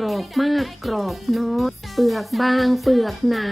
กรอบมากกรอบน้อยเปลือกบางเปลือกหนา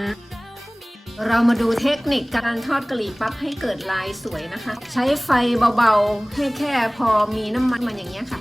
เรามาดูเทคนิคการทอดกะหรี่ปั๊บให้เกิดลายสวยนะคะ ใช้ไฟเบาๆ ให้แค่พอมีน้ำมันมันอย่างเงี้ยค่ะ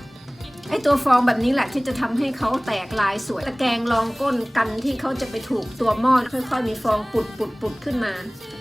ไอตัวฟองแบบนี้แหละที่จะทำให้เขาแตกลายสวยตะแกรงรองก้นกันที่เขาจะไปถูกตัวหม้อค่อยๆ มีฟองปุดปุดปุดขึ้นมา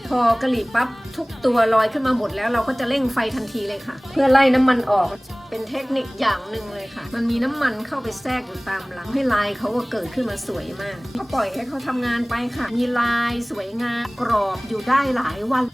พอกะหรี่ปั๊บทุกตัวลอยขึ้นมาหมดแล้วเราก็จะเร่งไฟทันทีเลยค่ะ เพื่อไล่น้ำมันออกเป็นเทคนิคอย่างหนึ่งเลยค่ะ มันมีน้ำมันเข้าไปแทรกอยู่ตามหลังให้ลายเขาก็เกิดขึ้นมาสวยมาก ก็ปล่อยให้เขาทำงานไปค่ะ มีลายสวยงามกรอบอยู่ได้หลายวัน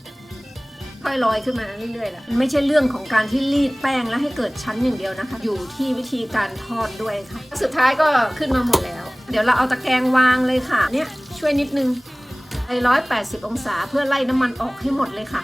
ค่อยลอยขึ้นมาเรื่อยๆแหละมันไม่ใช่เรื่องของการที่รีดแป้งแล้วให้เกิดชั้นอย่างเดียวนะคะ อยู่ที่วิธีการทอดด้วยค่ะ สุดท้ายก็ขึ้นมาหมดแล้ว เดี๋ยวเราเอาตะแกรงวางเลยค่ะ เนี่ยช่วยนิดนึงไอร้อยแปดสิบองศาเพื่อไล่น้ำมันออกให้หมดเลยค่ะ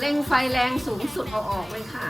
เร่งไฟแรงสูงสุดเอาออกเลยค่ะ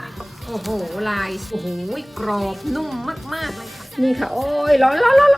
โอ้โหลาย โอ้โหกรอบนุ่มมากๆเลยค่ะ นี่ค่ะ โอ้ยร้อนร้อนร้อน